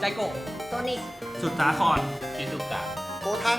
ใจโกะโทนิกสุดสาครชิซุกะโกทัง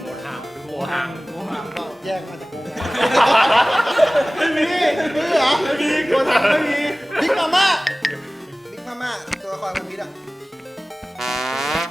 โมทังโมทังก็แยกมาจากโกงไม่มีไม่มีเหรอไม่มีโกทังไม่มีบิ๊กมาม่าบิ๊กมาม่าตัวละครมันพิษอะ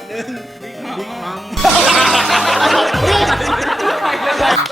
หนึ่งบิ๊กมัม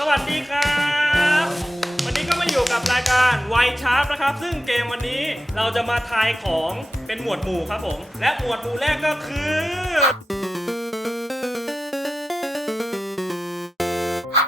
สวัสดีครับายการไวชาร์ปนะครับ ซึ่งเกมวันนี้เราจะมาทายของเป็นหมวดหมู่ครับผม และหมวดหมู่แรกก็คือ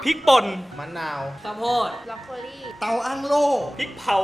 พริกป่น มะนาว ข้าวโพดบรอกโคลีเตาอั้งโลพริกเผา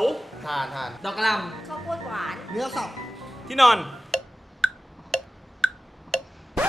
ทานทาน ดอกกระหลข้าวโพดหวานเนื้อสับที่นอนำ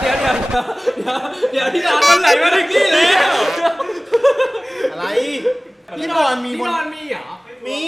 เดี๋ยวเดี๋ยวเดี๋ยวเดี๋ยวที่นอนมันไหลมาถึงนี่แล้วอะไร พี่นอนมีบที่นนอนมีเหรอ มี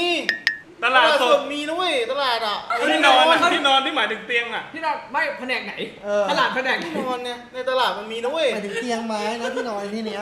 ตลาดสดมีนะเว้ยตลาดอะที่นอนอะที่นอนที่หมายถึงเตียงอะ ที่นอนไม่แผนกไหนเออ ตลาดแผนกไหนที่นอนเนี่ยในตลาดมันมีนะเว้ยหมายถึงเตียงไม้นะที่นอนที่เนี้ย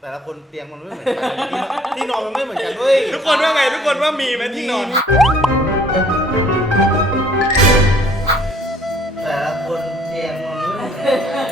แต่ละคนเตียงมันไม่เหมือนกันที่นอนมันไม่เหมือนกันเว้ยทุกคนว่าไงทุกคนว่ามีไหมที่นอน แต่ละคนเตียงมันไม่เหมือนกัน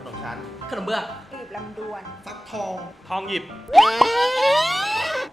ขนมชั้นขนมเบื้องก ลีบลำดวน ฟักทอง ทองหยิบ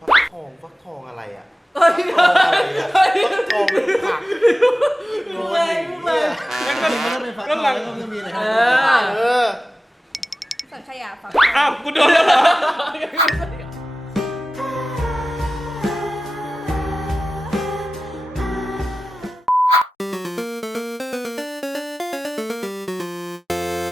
ฟักทอง ฟักทองอะไรอะ เฮ้ยฟักทองอะไรอะ ฟักทองเป็นผักมุกเลยมุกเลยงั้นก็มันก็เป็นฟักทก็องหลังแล้วก็จะมีอะไรคเอรับอเออสังขยาฝักอ้าวกูโดนแล้วเหรอ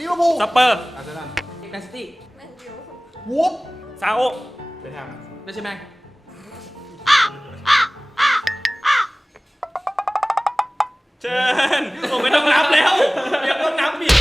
ลิเวอร์พูลสเปอร์อาร์เซนอลแมนซิตี้แมนยูวูฟซาโอไปทไม่ใช่แมงเชิญผมไม่ต้องนับแล้วยังต้องนับอีก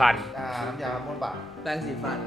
ฟันำอ่าน้ำยาบ้วนปากแปรงสีฟัน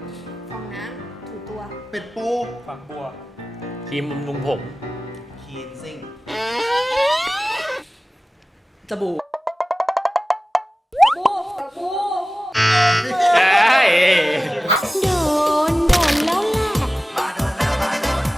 ฟองน้ำถูตัว เป็ดโปฝักบัว ครีมบำรุงผม คีนซิ่งสบู่สบู่สบู่ใช่โดน โดนแล้วแหละ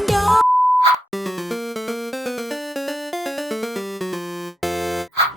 โดน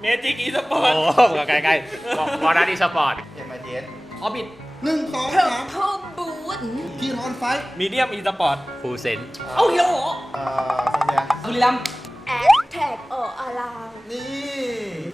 เมจิกอีสปอโอ้ร์ตโหใกล้ๆวอร์นัทอีสปอร์ตเอ็มไอเท สออบิทหนึ่งสองเทอสามร์เทิลบูททีนอนไฟท์มีเดียมอีสปอร์ตฟูเซนเอ้าเฮียโหเอ่อซาเซียบุรีรัมย์แอดแท็กเอออาราวนี่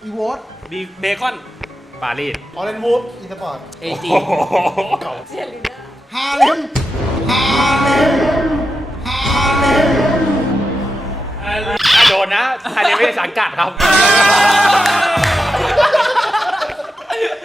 อีโวตบีเบคอนปารีสออเรนวูฟอีสปอร์ตเอจี เจลิน่าฮาเลมฮาเลมฮาเลมถ้าโดนนะใครจะไม่ได้สังกัดครับ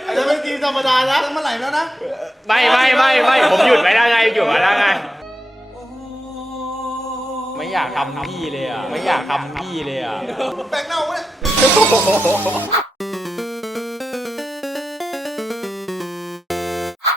อาจจะเป็นทีม ธรรมดานะ เริ่มเมื่อไหร่แล้วนะ ไม่ไม่ไม่ไม่ผมหยุดไว้ได้ไงหยุดไว้ได้ไง ไม่อยากทำพี่เลยอะ ไม่อยากทำพี่เลยอะ แปลงเน่าเนี่ย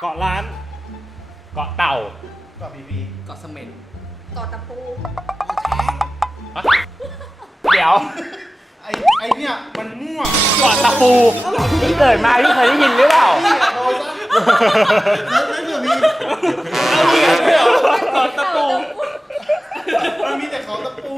เกาะล้าน เกาะเต่าก็บีบีเกาะเสม็ดต่อตะปู เดี๋ยวไอไอเนี่ยมันมั่วเกาะตะปูที่เกิดมาที่เคยได้ยินหรือเปล่าโดนซะแล้วแล้วเผื่อมีเอาเรียนเลยเหรอเกาะตะปูมันมีแต่เขาตะปู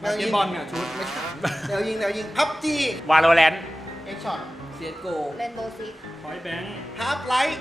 แนวเกยิมงบอลเนี่ยชุดไม่ใช่แนวยิงแนวยิงพับจีวาโลแรนต์ เอ็กช็อตเซียโกเรนโบว์ซิกพอยแบงค์ฮาร์ปไลท์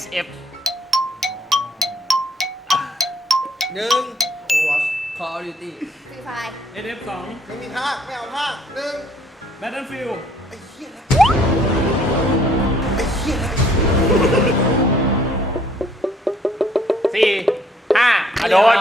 SF หนึ่งโอวัสคอร์ดิวตี้ฟรีไฟเอเอฟสองไม่มีภาคไม่เอาภาคหนึ่งแบทเทิลฟิลไอ้เหี้ยนะไอ้เหี้ยนะสี่ห้าอะโดน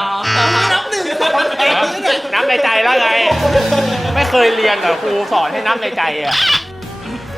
นับหนึ่งสองเองนี่เนี่ยนับในใจแล้วไง ไม่เคยเรียนกับครูสอนให้นับในใจอะ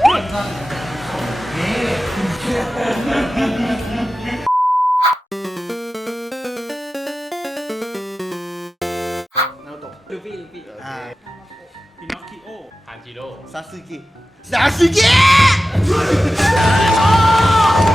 นาโตะลูฟี่ลูฟี่อ่าพินอคคิโอฮันจิโร่ซาสึกิซาสึกิ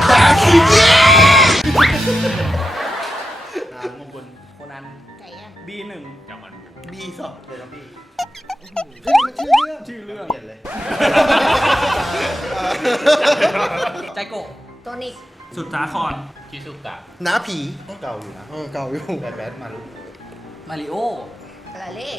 ซาสึกินามมงคลโคนันไหนอะบีหนึ่งจังหวัดบีสองเลยครับพี่เฮ้ยมัน ชื่อเรื่องชื่อเรื่อง เปลี่ยนเลย ใจโกะตัวนิกสุดสาครชิซุกะหน้าผี เก่าอยู่นะ เออเก่าอยู่แบทแบทมาลุมาริโออะไรเล่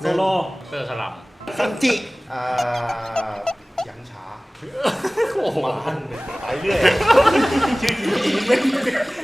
โซโลเตอร์สลัมซันจิ อ่า ยังช้าโอ้โหมาหันไปเรื่อย ชื่อจริงๆไม่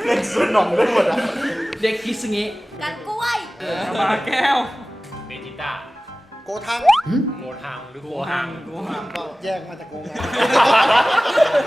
เล่นสนองได้หมดอะ เด็กคิสเงะกันกล้วยปลาแก้วเบจิต้า โกทังโมทังหรือโกฮังแยกมาจากโกงงาน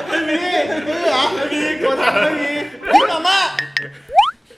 ไม่มีไม่มีเหรอไม่มีโกทังไม่มีบิ๊กมาม่า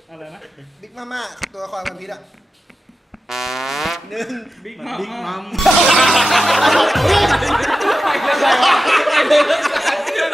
อะไรนะบิ๊กมาม่าตัวละครวันพีชอะหนึ่งบิ๊กมัมบิ๊กมัม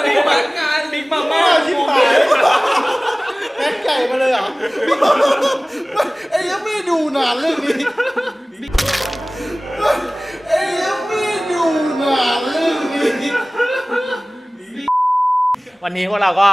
บิ๊กมัมงานบิ๊กมัมอ้าวชิบหายแม็กไก่มาเลยเหรอบิ๊กมาม่าไอ้ยังไม่ดูนานเรื่องนี้ วันนี้พวกเราก็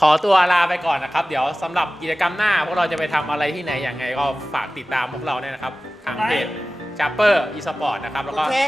ขอตัวลาไปก่อนนะครับ เดี๋ยวสำหรับกิจกรรมหน้า พวกเราจะไปทำอะไรที่ไหนอย่างไงก็ฝากติดตามพวกเราเนี่ยนะครับ ทางเพจ c h a p p e r eSport นะครับ แล้วก็โอเค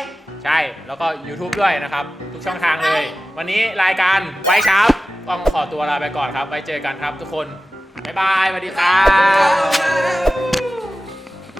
ใช่ แล้วก็ YouTube ด้วยนะครับ ทุกช่องทางเลย วันนี้รายการไว้ครับต้องขอตัวลาไปก่อนครับ ไว้เจอกันครับทุกคน บ๊ายบายสวัสดีครับ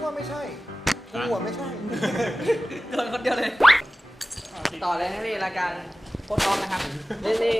ว่าไม่ใช่กูอะไม่ใช่ โดนคนเดียวเลย ต่อเลยนะพี่รายการโคตรออฟนะครับนี่นี่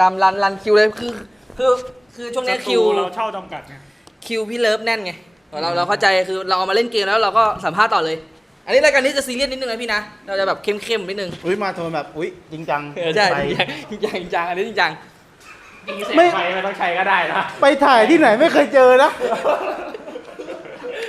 ตามรันรันคิวเลยคือคือคือช่วงนี้คิว เราเช่าจำกัดไงคิวพี่เลิฟแน่นไงเราเราเข้าใจคือเราเอามาเล่นเกมแล้วเราก็สัมภาษณ์ต่อเลย อันนี้รายการนี้จะซีเรียสนิดนึงนะพี่นะ เราจะแบบเข้มๆนิดนึงอุ้ยมาโทนแบบอุ้ยจริงจังใช่ไปจริงจังจริงจังอันนี้จริงจังไม่ไม่ต้องใช้ก็ได้นะไปถ่ายที่ไหนไม่เคยเจอนะ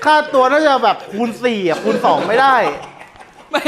ค่าตัวน่าจะแบบคูณสี่อะคูณสองไม่ได้ ไม่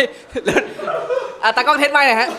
อะตากล้องเทสไมค์หน่อยฮะ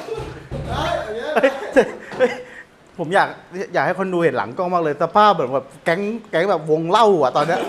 ผมอยากอยากให้คนดูเห็นหลังกล้องมากเลยสภาพเหมือนแบบแก๊งแก๊งแบบวงเล่าอะตอนเนี้ย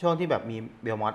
ช่วงที่แบบมีเบลมอส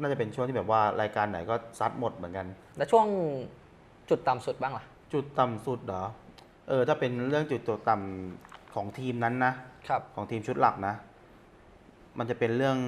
น่าจะเป็นช่วงที่แบบว่ารายการไหนก็ซัดหมดเหมือนกัน แล้วช่วงจุดต่ำสุดบ้างล่ะ จุดต่ำสุดเหรอ เออ ถ้าเป็นเรื่องจุดตัวต่ำของทีมนั้นนะ ครับ ของทีมชุดหลักนะ มันจะเป็นเรื่อง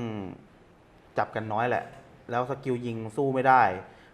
จับกันน้อยแหละ แล้วสกิลยิงสู้ไม่ได้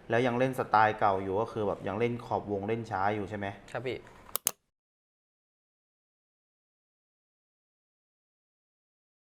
แล้วยังเล่นสไตล์เก่าอยู่ก็คือแบบยังเล่นขอบวงเล่นช้าอยู่ใช่ไหม ครับพี่